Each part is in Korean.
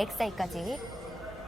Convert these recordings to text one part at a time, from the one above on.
엑사이까지.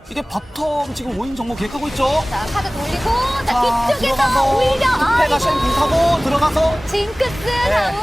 이게 바텀 지금 5인 정모 계획하고 있죠. 자, 카드 돌리고, 자, 자, 뒤쪽에서 들어가서 오히려, 특패가 아이고, 쉔 공타고 들어가서 징크스 네. 다운.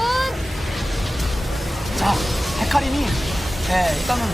자 헤카림이 네, 일단은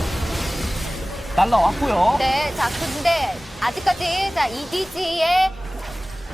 날라왔고요. 네, 자, 근데 아직까지, 자, EDG의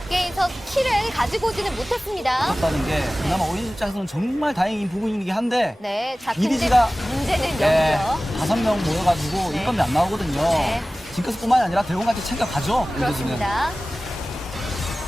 게임에서 키를 가지고 오지는 못했습니다. 그렇다는 게 그나마 5인 입장에서는 정말 다행인 부분이긴 한데 네, 자, 근데 EDG가 문제는 네, 여기죠. 다섯 명 모여가지고 네. 인건비 안 나오거든요. 네. 징크스뿐만이 아니라 대원같이 챙겨가죠. 그렇습니다.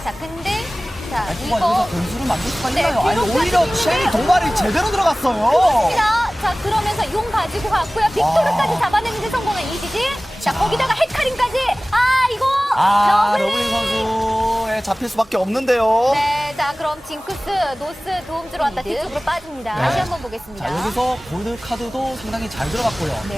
자, 근데, 자, 알프가 이거. 여기서 변수를 만들 수가 네, 있나요? 아니 오히려. 쉐이 도발이 제대로 들어갔어요. 그렇습니다. 자, 그러면서 용 가지고 갔고요. 빅토르까지 와. 잡아내는데 성공한 이디지. 자, 거기다가 헤카림까지. 아, 이거. 아. 러블리 선수 에 잡힐 수밖에 없는데요. 네, 자, 그럼 징크스, 노스 도움 들어왔다. 뒤쪽으로 빠집니다. 네. 다시 한번 보겠습니다. 자 여기서 골드 카드도 상당히 잘 들어갔고요. 네.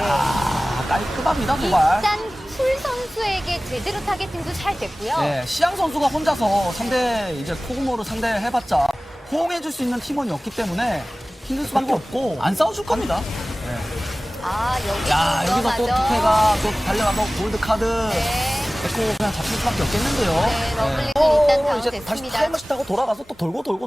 야 깔끔합니다 도발. 일단 풀 선수에게 제대로 타겟팅도 잘 됐고요. 네, 시양 선수가 혼자서 상대 이제 코그모를 상대해봤자 호응해줄 수 있는 팀원이 없기 때문에 힘들 수밖에 없고 안 싸워줄 겁니다. 네. 아, 여기 야 여기서 또 투패가 또 달려가서 골드 카드 네. 됐고 그냥 잡힐 수밖에 없겠는데요. 네, 러블리는 어, 일단 다운 이제 다시 됐습니다. 타임머신 타고 돌아가서 또 돌고 돌고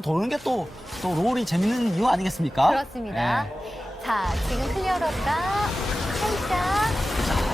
도는 게 또 또 롤이 재밌는 이유 아니겠습니까? 그렇습니다. 네. 자, 지금 클리어러가 살짝.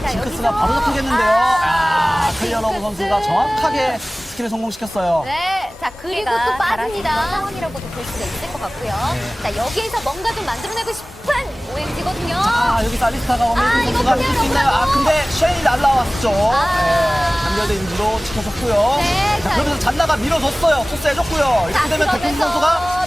자, 징크스가 여기서- 바로 잡히겠는데요. 아, 아, 클리어러브 징크스. 선수가 정확하게 스킬을 성공시켰어요. 네, 자 그리고 또 빠집니다. 상황이라고도 볼 수가 있을 것 같고요. 네. 자 여기에서 뭔가 좀 만들어내고 싶은 OMG거든요. 자, 여기서 알리스타가 아, 그 이거 선수가 그냥 이길 수 있나요? 아, 근데 쉐이 날라왔죠. 아. 네, 단결된 인지로 지켜줬고요. 네, 자, 자, 그러면서 잔나가 밀어줬어요. 토스 해줬고요. 자 이렇게 되면 대표 선수가!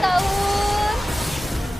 다운.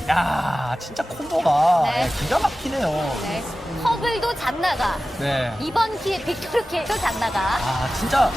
야, 진짜 콤보가 네. 네, 기가 막히네요. 네, 허블도 잔나가. 네. 이번 기회 빅토르 기회도 잔나가. 아, 진짜.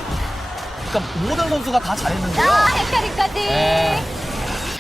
그러니까 모든 선수가 다 잘했는데요. 아 헤카리까지. 네.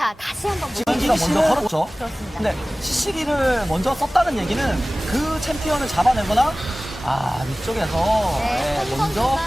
자 다시 한번. 지원기가 먼저 걸었죠. 그렇습니다. 근데 시시기를 먼저 썼다는 얘기는 그 챔피언을 잡아내거나 아 위쪽에서 네, 네, 폰 먼저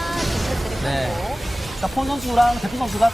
네. 그러니까 폰 선수랑 대표 선수가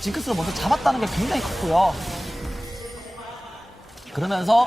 징크스를 먼저 잡았다는 게 굉장히 컸고요. 그러면서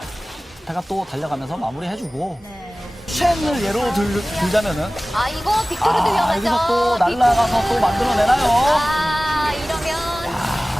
배가 또 달려가면서 마무리해주고 네. 쉔을 예로 들, 들자면은 아 이거 빅토르도 아, 위험하죠. 여기서 또 날아가서 빅토르. 또 만들어내나요? 아,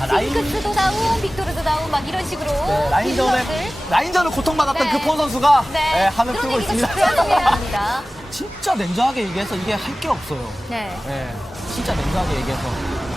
라인 징크스도 다운, 빅토르도 다운 막 이런 식으로 네, 라인전에. 라인전을 고통받았던 네. 그폰 선수가 네, 네, 한을 풀고 있습니다. 진짜 합니다. 진짜 냉정하게 얘기해서 이게 할 게 없어요. 네. 네, 진짜 냉정하게 얘기해서.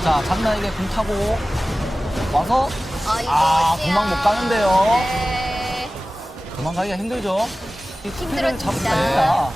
자, 장난에게 공 타고 와서 아, 이거 아, 씨야. 도망 못 가는데요. 네. 도망가기가 힘들죠. 이 투패를 힘들어집니다. 잡으니까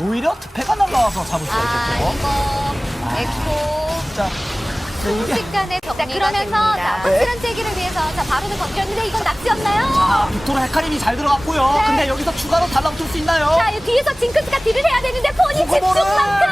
오히려 투패가 날라와서 잡을 수가 아 있겠고. 이거 진짜. 근데 이게 순식간에 정리가 그러면서 됩니다. 자, 네. 확실한 세기를 위해서 자 바로는 건드렸는데 이건 낚시였나요? 아, 빅토르 헤카림이 잘 들어갔고요. 네. 근데 여기서 추가로 달라붙을 수 있나요? 자, 이 뒤에서 징크스가 딜을 해야 되는데 폰이 코코모를! 집중만큼!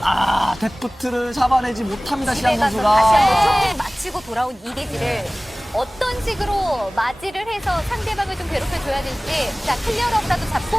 아, 데프트를 잡아내지 못합니다, 집에 시안 가서 선수가. 다시 한번 쇼핑 마치고 돌아온 이대지를 어떤 식으로 맞이를 해서 상대방을 좀 괴롭혀줘야 될지 자, 클리어러브라도 잡고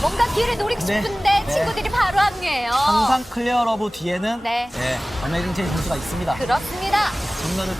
뭔가 기회를 노리고 네. 싶은데 네. 친구들이 바로 합류해요. 항상 클리어 러브 뒤에는 네. 네, 어메이징 제이 선수가 있습니다. 그렇습니다. 정면을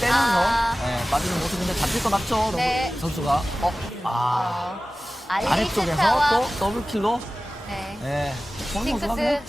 빼면서 아. 네, 빠지는 모습인데 잡힐 것 같죠, 러브 네. 선수가. 어, 아, 어, 아래쪽에서 알리스타와 또 더블킬로. 네. 네, 본. 선수가 그냥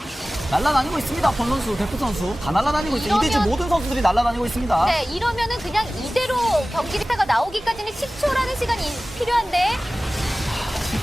날라다니고 있습니다, 본 선수, 데프 선수. 다 날라다니고 있어요. 이대지 모든 선수들이 날라다니고 있습니다. 네, 이러면은 그냥 이대로 경기 리타가 나오기까지는 10초라는 시간이 필요한데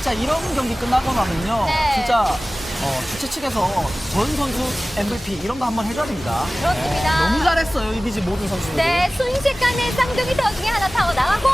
진짜 이런 경기 끝나고 나면요. 네. 진짜 어, 주최 측에서 전 선수 MVP 이런 거 한번 해줘야 됩니다. 그렇습니다. 너무 잘했어요, 이디지 모든 선수들이. 네, 순식간에 쌍둥이 더 중에 하나 타고 나가고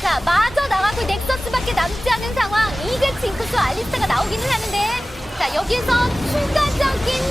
자, 마저 나가고 넥서스밖에 남지 않은 상황. 이제 징크스 알리스타가 나오기는 하는데 자, 여기에서 추가적인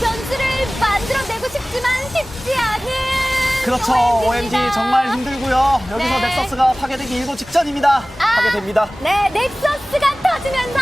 변수를 만들어내고 싶지만 쉽지 않은 그렇죠. OMG 정말 힘들고요. 여기서 네. 넥서스가 파괴되기 일보 직전입니다. 아. 파괴됩니다. 네, 넥서스가 터지면서